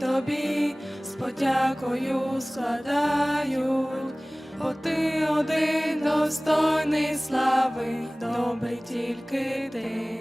Тобі з подякою складають, бо ти один достойний слави, добрий тільки ти.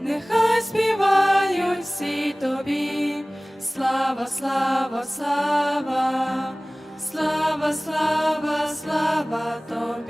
Нехай співають всі тобі, слава, слава, слава, слава, слава, слава тобі,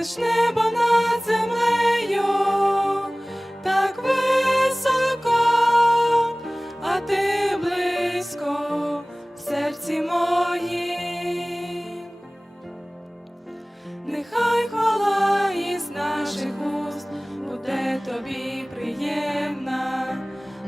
лиш небо над землею, так високо, а ти близько в серці моїм. Нехай хвала із наших уст буде тобі приємна,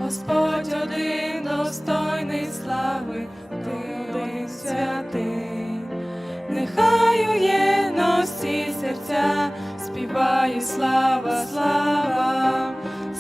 Господь один достойний слави, ти один святий. Нехай серця співають слава, слава,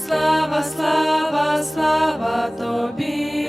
слава, слава, слава тобі.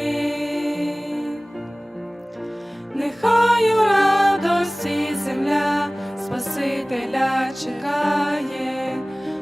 Нехай у радості земля Спасителя чекає,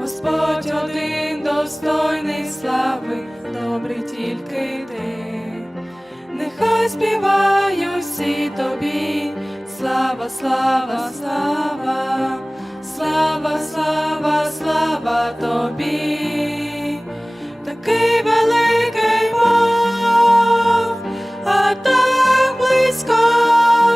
Господь один достойний слави, добрий тільки ти. Нехай співають всі тобі, слава, слава, слава, слава, слава, слава тобі,